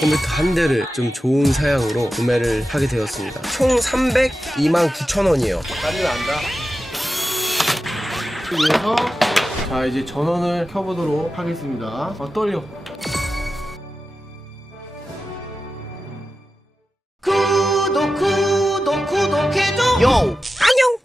컴퓨터 한 대를 좀 좋은 사양으로 구매를 하게 되었습니다. 총 302만 9천 원이에요. 난리 난다. 그래서 자 이제 전원을 켜보도록 하겠습니다. 아 떨려.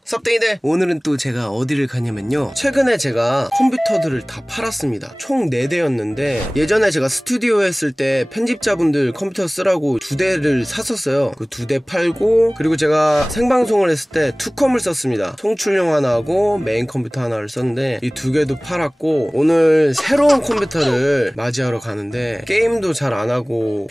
안녕! 섭댕이들! 오늘은 또 제가 어디를 가냐면요. 최근에 제가 컴퓨터들을 다 팔았습니다. 총 4대였는데 예전에 제가 스튜디오 했을 때 편집자분들 컴퓨터 쓰라고 두 대를 샀었어요. 그 두 대 팔고 그리고 제가 생방송을 했을 때 투컴을 썼습니다. 송출용 하나 하고 메인 컴퓨터 하나를 썼는데 이 두 개도 팔았고 오늘 새로운 컴퓨터를 맞이하러 가는데 게임도 잘 안 하고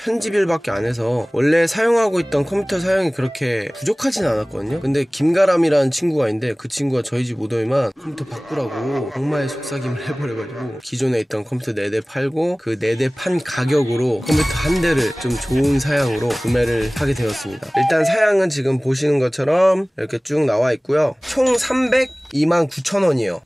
편집일밖에 안 해서 원래 사용하고 있던 컴퓨터 사용이 그렇게 부족하진 않았거든요. 근데 김가람이라는 친구 가 있는데 그 친구가 저희 집 오더니만 컴퓨터 바꾸라고 정말 속삭임을 해버려가지고 기존에 있던 컴퓨터 4대 팔고 그 4대 판 가격으로 컴퓨터 한 대를 좀 좋은 사양으로 구매를 하게 되었습니다. 일단 사양은 지금 보시는 것처럼 이렇게 쭉 나와 있고요. 총 302만 9천 원이에요.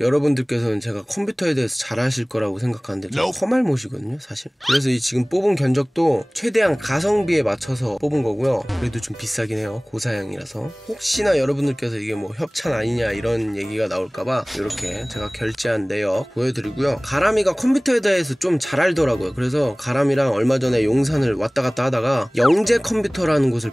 여러분들께서는 제가 컴퓨터에 대해서 잘 아실 거라고 생각하는데 저 컴알못이거든요, 사실. 그래서 이 지금 뽑은 견적도 최대한 가성비에 맞춰서 뽑은 거고요. 그래도 좀 비싸긴 해요. 고사양이라서. 혹시나 여러분들께서 이게 뭐 협찬 아니냐 이런 얘기가 나올까봐 이렇게 제가 결제한 내역 보여드리고요. 가람이가 컴퓨터에 대해서 좀 잘 알더라고요. 그래서 가람이랑 얼마 전에 용산을 왔다 갔다 하다가 영재 컴퓨터라는 곳을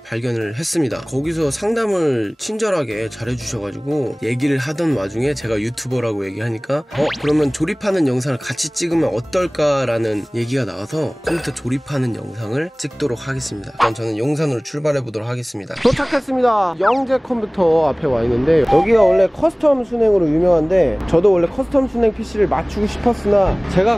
발견을 했습니다. 거기서 상담을 친절하게 잘해주셔가지고 얘기를 하던 와중에 제가 유튜버라고 얘기하니까 어 그러면 조립하는 영상을 같이 찍으면 어떨까 라는 얘기가 나와서 컴퓨터 조립하는 영상을 찍도록 하겠습니다. 일단 저는 용산으로 출발해 보도록 하겠습니다. 도착했습니다. 영재 컴퓨터 앞에 와 있는데 여기가 원래 custom 수냉으로 유명한데 저도 원래 custom 수냉 PC를 맞추고 싶었으나 제가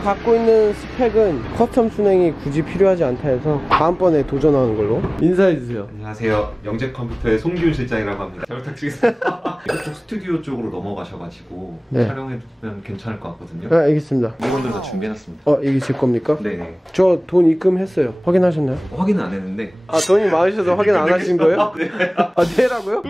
갖고 있는 스펙은 custom 수냉이 굳이 필요하지 않다 해서 다음번에 도전하는 걸로 인사해 주세요. 안녕하세요. 영재 컴퓨터의 송기훈 실장이라고 합니다. 잘 부탁드리겠습니다. 이쪽 스튜디오 쪽으로 넘어가셔가지고 네. 촬영해주면 괜찮을 것 같거든요. 아, 알겠습니다. 물건들 다 준비해놨습니다. 어 이게 제 겁니까? 네네. 저 돈 입금했어요. 확인하셨나요? 확인은 안 했는데 아 돈이 많으셔서 확인 안 하신 거예요? 네. 아 네라고요?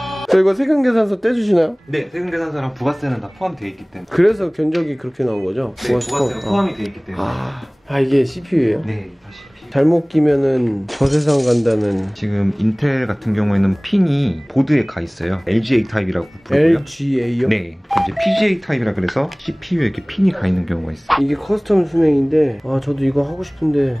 저 이거 세금계산서 떼주시나요? 네, 세금 계산서랑 부가세는 다 포함되어 있기 때문에 그래서 견적이 그렇게 나온 거죠? 네, 부가세 포함. 포함이 되어 있기 때문에 아, 아 이게 CPU예요? 네, 다시 피- 잘못 끼면은 저 세상 간다는 지금 인텔 같은 경우에는 핀이 보드에 가 있어요. LGA 타입이라고 부르고요. LGA요? 네, 이제 PGA 타입이라 그래서 CPU에 이렇게 핀이 가 있는 경우가 있어요. 이게 custom 수냉인데 아 저도 이거 하고 싶은데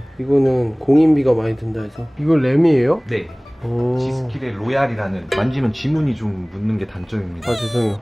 이거는 공임비가 많이 든다 해서 이거 램이에요? 네, 오. G스킬의 로얄이라는 만지면 지문이 좀 묻는 게 단점입니다. 아 죄송해요.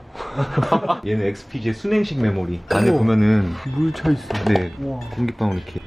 얘는 XPG의 순행식 메모리. 안에 우와. 보면은 물 차 있어. 네. 우와. 공기방울 이렇게.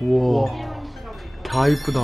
우와. 다 이쁘다.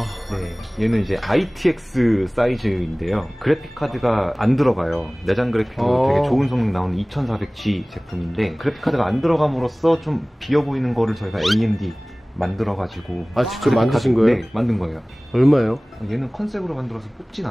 네. 얘는 이제 ITX 사이즈인데요. 그래픽 카드가 안 들어가요. 내장 그래픽으로 아. 되게 좋은 성능 나오는 2400G 제품인데 그래픽 카드가 안 들어감으로써 좀 비어 보이는 거를 저희가 AMD 만들어가지고. 아 직접 그래픽 만드신 카드- 거예요? 네 만든 거예요. 얼마예요? 얘는 컨셉으로 만들어서 뽑진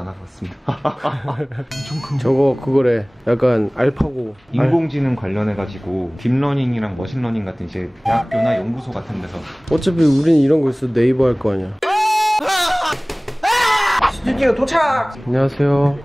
큰 저거 그거래. 약간 알파고. 인공지능 관련해가지고 딥러닝이랑 머신러닝 같은 이제 대학교나 연구소 같은 데서. 알- 어차피 우린 이런 거 있어 네이버 할 거 아니야. 스튜디오 도착! 안녕하세요.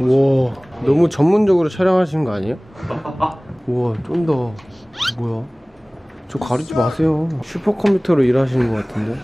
우와 너무 전문적으로 촬영하시는 거 아니에요? 우와 쫀다 뭐야 저 가리지 마세요. 슈퍼컴퓨터로 일하시는 것 같은데.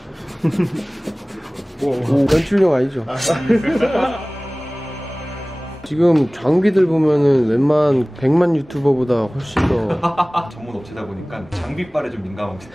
오, 연출용 아니죠? 지금 장비들 보면은 웬만 100만 유튜버보다 훨씬 더. 전문 업체다 보니까 장비빨에 좀 민감합니다.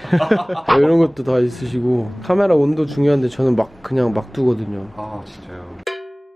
어, 이런 것도 다 있으시고. 카메라 온도 중요한데 저는 막 그냥 막 두거든요. 아 진짜요?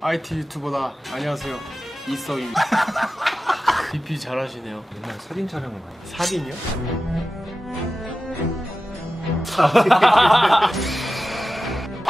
IT 유튜버다. 안녕하세요. 이썩입니다. DP 잘하시네요. 옛날 사진 촬영을 많이 사진이요? 하하하하하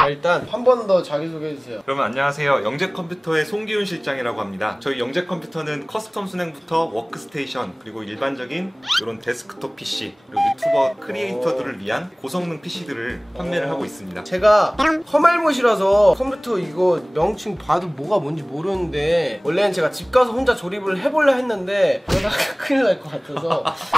자 일단 한 번 더 자기소개해 주세요 그러면 안녕하세요. 영재 컴퓨터의 송기훈 실장이라고 합니다. 저희 영재 컴퓨터는 custom 수냉부터 워크스테이션 그리고 일반적인 이런 데스크톱 PC 그리고 유튜버 크리에이터들을 위한 고성능 PC들을 판매를 하고 있습니다. 제가 컴알못이라서 컴퓨터 이거 명칭 봐도 뭐가 뭔지 모르는데 원래는 제가 집 가서 혼자 조립을 해볼라 했는데 그러다가 큰일 날 것 같아서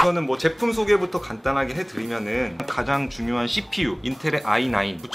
우선은 뭐 제품 소개부터 간단하게 해드리면은 가장 중요한 CPU 인텔의 i9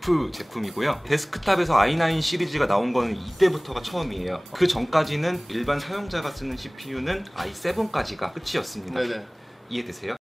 9900KF 제품이고요. 데스크탑에서 i9 시리즈가 나온 거는 이때부터가 처음이에요. 그 전까지는 일반 사용자가 쓰는 CPU는 i7까지가 끝이었습니다. 네네 이해되세요?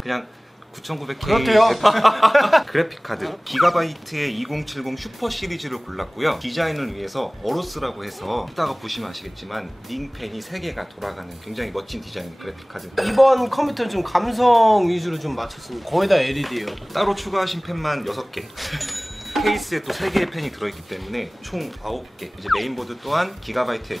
그냥 9900K 그렇대요. 그래픽 카드 기가바이트의 2070 슈퍼 시리즈를 골랐고요. 디자인을 위해서 어로스라고 해서 이따가 보시면 아시겠지만 링팬이 3개가 돌아가는 굉장히 멋진 디자인 그래픽 카드. 이번 컴퓨터는 좀 감성 위주로 좀 맞췄습니다. 거의 다 LED예요. 따로 추가하신 팬만 6개. 케이스에 또 3개의 팬이 들어있기 때문에 총 9개. 이제 메인보드 또한 기가바이트의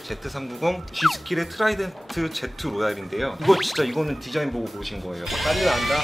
Z390 G스킬의 트라이덴트 Z 로얄인데요. 이거 진짜 이거는 디자인 보고 고르신 거예요. 난리 난다.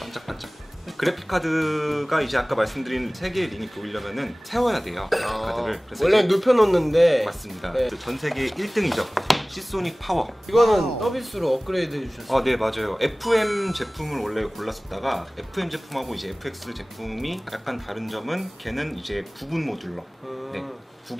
반짝반짝. 그래픽 카드가 이제 아까 말씀드린 3개의 링이 보이려면은 세워야 돼요. 그래픽 카드를. 그래서 원래 이제 눕혀놓는데 맞습니다. 네. 전 세계 1등이죠. 시소닉 파워. 이거는 서비스로 업그레이드 해주셨어요. 아, 네, 맞아요. FM 제품을 원래 골랐었다가 FM 제품하고 이제 FX 제품이 약간 다른 점은 걔는 이제 부분 modular. 음, 네. 부...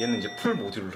얘는 이제 full modular.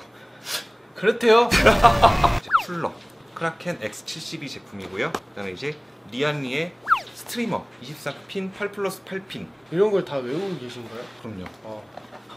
그렇대요. 이제 풀러. 크라켄 X72 제품이고요. 그다음에 이제 리안리의 스트리머 24핀 8 플러스 8핀. 이런 걸 다 외우고 계신 거예요? 그럼요. 어.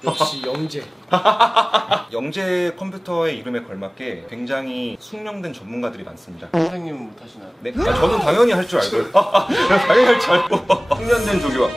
역시 영재. 영재 컴퓨터의 이름에 걸맞게 굉장히 숙련된 전문가들이 많습니다. 선생님은 못하시나요? 네? 아, 저는 당연히 할 줄 알고요. 당연히 할 줄 알고. 숙련된 조교와.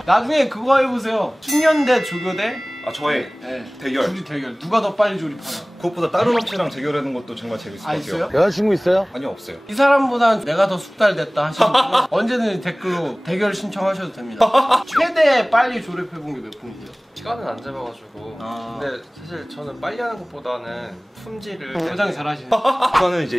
나중에 그거 해보세요. 숙련대 조교대 아, 저의 네. 대결. 둘이 대결. 누가 더 빨리 조립하나? 그것보다 다른 업체랑 대결하는 것도 정말 재밌을 것아 같아요. 있어요? 여자친구 있어요? 아니요, 없어요. 이 사람보단 내가 더 숙달됐다 하시는 분은 언제든 댓글로 대결 신청하셔도 됩니다. 최대 빨리 조립해본 게 몇 분이세요? 시간은 안 잡아가지고 아. 근데 사실 저는 빨리 하는 것보다는 품질을 포장 잘하시네. 우선은 이제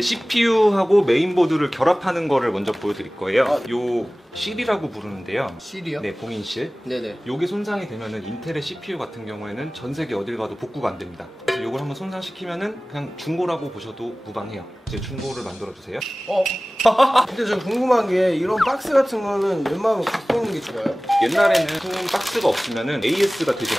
CPU하고 메인보드를 결합하는 거를 먼저 보여드릴 거예요. 아. 요 실이라고 부르는데요. 실이요? 네, 봉인실. 네네. 요게 손상이 되면은 인텔의 CPU 같은 경우에는 전 세계 어딜 가도 복구가 안 됩니다. 그래서 요걸 한번 손상시키면은 그냥 중고라고 보셔도 무방해요. 이제 중고를 만들어 주세요. 어. 근데 저 궁금한 게 이런 박스 같은 거는 웬만하면 갖고 있는 게 좋아요? 옛날에는 품 박스가 없으면은 AS가 되질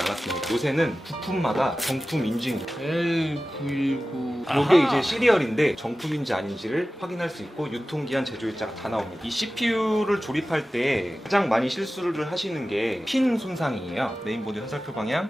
않았습니다. 요새는 부품마다 정품 인증. L919. 요게 이제 시리얼인데 정품인지 아닌지를 확인할 수 있고 유통기한 제조일자가 다 나옵니다. 이 CPU를 조립 할 때 가장 많이 실수를 하시는 게 핀 손상이에요. 메인보드 화살표 방향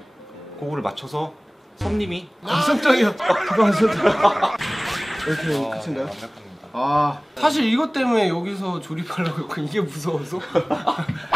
그거를 맞춰서 손님이 감성적이야. 감성적. 이렇게 끝인가요? 완벽합니다. 아 사실 이것 때문에 여기서 조립하려고 했고 이게 무서워서 그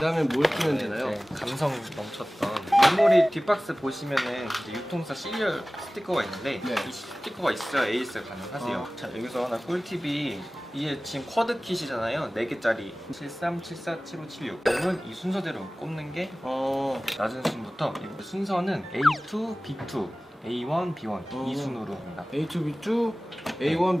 다음에 뭘 끼면 되나요? 네, 감성 넘쳤던 메모리 뒷박스 보시면은 이제 유통사 시리얼 스티커가 있는데 네. 이 스티커가 있어야 AS가 가능하세요. 어. 자 여기서 하나 꿀팁이 이게 지금 쿼드 킷이잖아요. 4개짜리 73, 74, 75, 76 이건 이 순서대로 꼽는 게 어 낮은 순부터 이 순서는 A2, B2, A1, B1 어. 이 순으로 합니다. A2, B2, A1,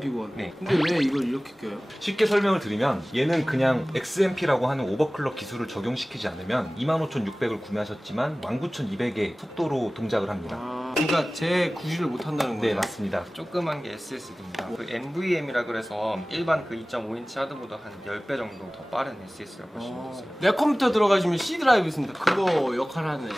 B1. 네. 근데 왜 이걸 이렇게 껴요? 쉽게 설명을 드리면 얘는 그냥 XMP라고 하는 overclock 기술을 적용시키지 않으면 25,600을 구매하셨지만 19,200의 속도로 동작을 합니다. 아 그러니까 제 구실을 못 한다는 네 거예요. 맞습니다. 조그만 게 SSD입니다. 그 NVM이라 그래서 일반 그 2.5인치 하드보다 한 10배 정도 더 빠른 SSD라고 보시면 어, 되세요. 내 컴퓨터 들어가시면 C 드라이브 있습니다. 그거 역할 하네.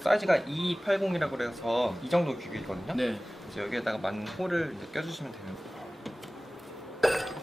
사이즈가 280이라고 그래서 이 정도 규격이거든요. 네. 이제 여기에다가 맞는 홀을 이제 껴주시면 됩니다.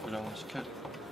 고정을 시켜.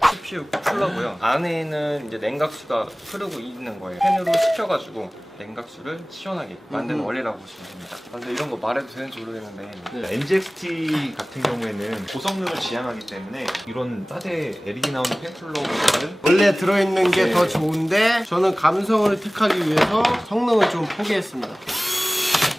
CPU 쿨러고요. 안에는 이제 냉각수가 흐르고 있는 거예요. 팬으로 식혀가지고 냉각수를 시원하게 만드는 음. 원리라고 보시면 됩니다. 아, 근데 이런 거 말해도 되는지 모르겠는데 네. NGXT 같은 경우에는 고성능을 지향하기 때문에 이런 싸제 LED 나오는 펜쿨러보다는 원래 들어있는 게 네. 더 좋은데 저는 감성을 택하기 위해서 성능을 좀 포기했습니다.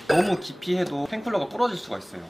너무 깊이 해도 팬쿨러가 부러질 수가 있어요.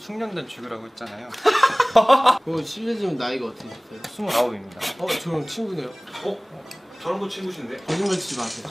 숙련된 조교라고 했잖아요. 그거 실례지만 나이가 어떻게 되세요? 29입니다. 어, 저랑 친구네요. 어? 저랑 도 친구신데? 거짓말 치지 마세요.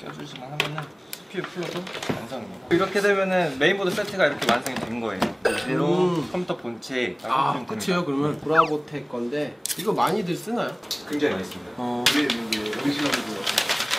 껴주시면 하면은 CPU 쿨러도 완성입니다. 이렇게 되면은 메인보드 세트가 이렇게 완성이 된 거예요. 이대로 음. 컴퓨터 본체 아, 좀 그치요? 그러면 브라보텍 건데 이거 많이들 쓰나요? 굉장히 많습니다. 어.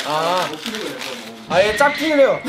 아, 아 예 짝퉁이래요.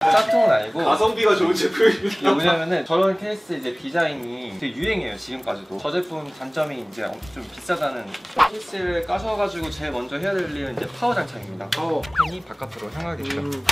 짝퉁은 아니고 가성비가 좋은 제품입니다. 이게 뭐냐면은 저런 케이스 이제 디자인이 되게 유행해요 지금까지도 저 제품 단점이 이제 엄청 좀 비싸다는 케이스를 까셔가지고 제일 먼저 해야 될 일은 이제 파워 장착입니다 어. 팬이 바깥으로 향하게끔 음.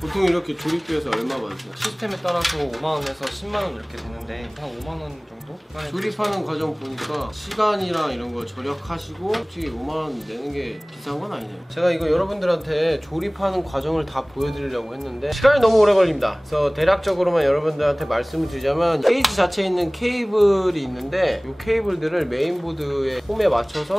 보통 이렇게 조립비에서 얼마 받으세요? 시스템에 따라서 5만 원에서 10만 원 이렇게 되는데 한 5만 원 정도? 조립하는 과정 보니까 시간이랑 이런 거 절약하시고 솔직히 5만 원 내는 게 비싼 건 아니네요. 제가 이거 여러분들한테 조립하는 과정을 다 보여드리려고 했는데 시간이 너무 오래 걸립니다. 그래서 대략적으로만 여러분들한테 말씀을 드리자면 케이스 자체에 있는 케이블이 있는데 이 케이블들을 메인보드의 홈에 맞춰서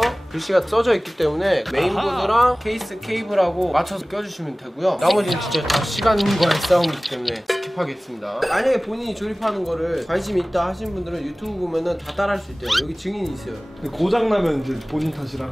글씨가 써져 있기 때문에 메인보드랑 케이스 케이블하고 맞춰서 껴주시면 되고요. 나머지는 진짜 다 시간과의 싸움이기 때문에 skip하겠습니다. 만약에 본인이 조립하는 거를 관심 있다 하시는 분들은 유튜브 보면은 다 따라할 수 있대요. 여기 증인이 있어요. 고장 나면 이제 본인 탓이라.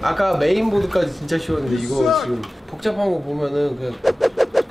아까 메인보드까지 진짜 쉬웠는데 이거 지금 복잡한 거 보면은 그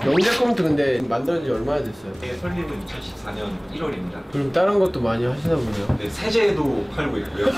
영재 컴퓨터 근데 만들어진 지 얼마나 됐어요? 네, 설립은 2014년 1월입니다. 그럼 다른 것도 많이 하시나 보네요. 네, 세제도 팔고 있고요. 네,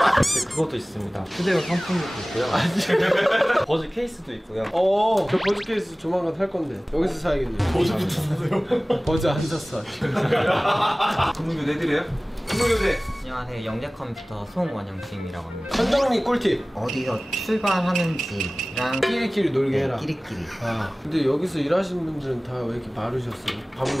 그것도 있습니다. 휴대용 상품도 있고요. 버즈 케이스도 있고요. 어, 저 버즈 케이스 조만간 살 건데 여기서 사야겠네요. 버즈부터 사세요. 버즈 안 샀어. 근무교대 해드려요? 근무교대! 안녕하세요. 영재 컴퓨터 송원영 주임이라고 합니다. 선정리 꿀팁. 어디서 출발하는지랑 끼리끼리 놀게 해라. 끼리끼리. 아, 근데 여기서 일하시는 분들은 다 왜 이렇게 마르셨어요? 밥을 못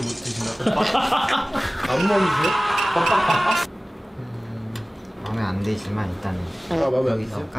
드시나? 안 먹으세요? 마음에 안 들지만 일단은 아, 마음에 안 드세요? 저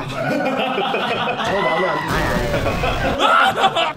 마음에 안 드세요.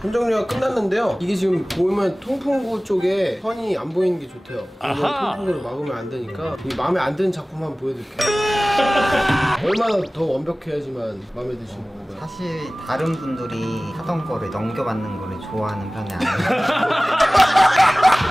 손정리가 끝났는데요. 이게 지금 보면 통풍구 쪽에 선이 안 보이는 게 좋대요. 통풍구를 막으면 안 되니까 이 마음에 안 드는 작품 한번 보여드릴게요. 얼마나 더 완벽해야지만 마음에 드시는 건가요? 사실 다른 분들이 하던 거를 넘겨받는 거를 좋아하는 편이 아니에요.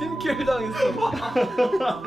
팀킬 당했어.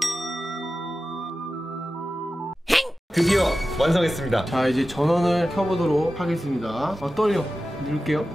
드디어 완성했습니다. 자 이제 전원을 켜보도록 하겠습니다. 아 떨려. 누를게요.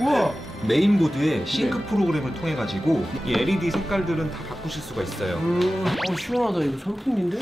우와. 메인보드에 싱크 프로그램을 통해 가지고 이 LED 색깔들은 다 바꾸실 수가 있어요. 음, 어 시원하다 이거 선풍기인데?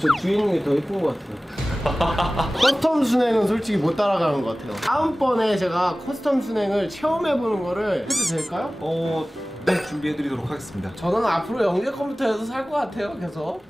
저 뒤에 있는 게 더 예쁜 것 같아요. custom 수냉은 솔직히 못 따라가는 것 같아요. 다음번에 제가 custom 수냉을 체험해보는 거를 해도 될까요? 어, 네, 준비해드리도록 하겠습니다. 저는 앞으로 영재 컴퓨터에서 살 것 같아요. 계속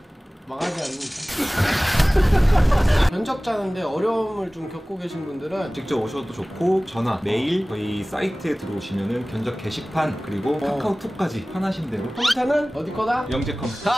망하지 않으니까. 면접 짜는데 어려움을 좀 겪고 계신 분들은 직접 오셔도 좋고 전화, 메일, 저희 사이트에 들어오시면은 견적 게시판 그리고 어. 카카오톡까지 편하신 대로 컴퓨터는 어디 거다? 영재 컴퓨터.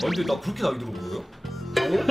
근데 나 그렇게 나이 들어 보여요? 아니요?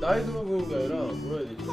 나이 들어 보이는 게 아니라 뭐라 해야 되지?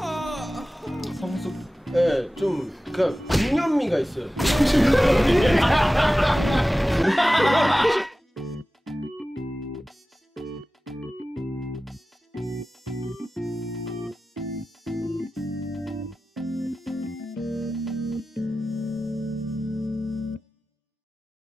성숙 네, 좀 그러니까 중년미가 있어요.